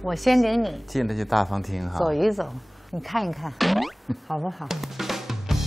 我先领你进了就大房厅哈，走一走，你看一看，好不好？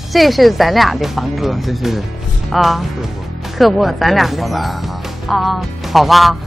这是咱俩的房间啊，这是啊，客卧，咱俩的房间，啊，好吧。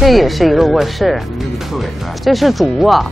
这也是一个卧室，有个客尾是？这是主卧，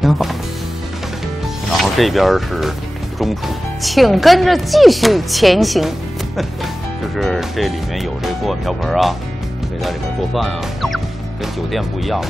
挺好。然后这边是中厨，请跟着继续前行。就是这里面有这个锅碗瓢盆啊，可以在里面做饭啊，跟酒店不一样了。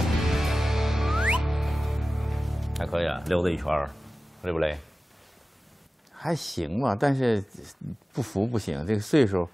还可以啊，溜达一圈儿，累不累？还行吧，但是不服不行，这个岁数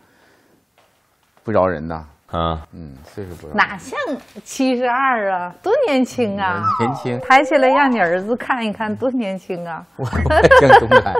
不饶人呐。啊，嗯，岁数不饶人。哪像七十二啊，多年轻啊！年轻，抬起来让你儿子看一看，多年轻啊！我我也更动感。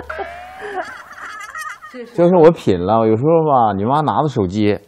就是我品了，有时候吧，你妈拿着手机，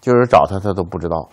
就是找他，他都不知道。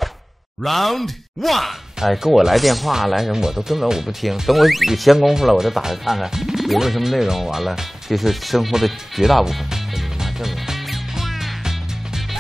Round one. 哎，给我来电话来什么，我都根本我不听。等我有闲工夫了，我再打开看看有没有什么内容。完了，就是生活的绝大部分。这你妈这么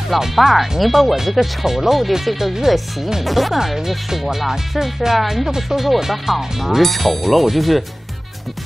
老伴儿，你把我这个丑陋的这个恶习，你都跟儿子说了，是不是？你可不说说我的好呢不？是丑陋，就是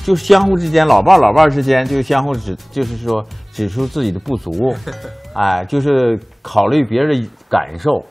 就相互之间，老伴儿老伴儿之间就相互指，就是说指出自己的不足，哎，就是考虑别人的感受。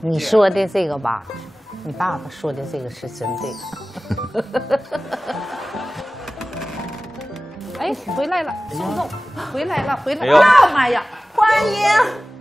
你说的这个吧，你爸爸说的这个是真的。哎，回来了，宋宋，回来了，回来了！哎呦哎呀妈呀，欢迎！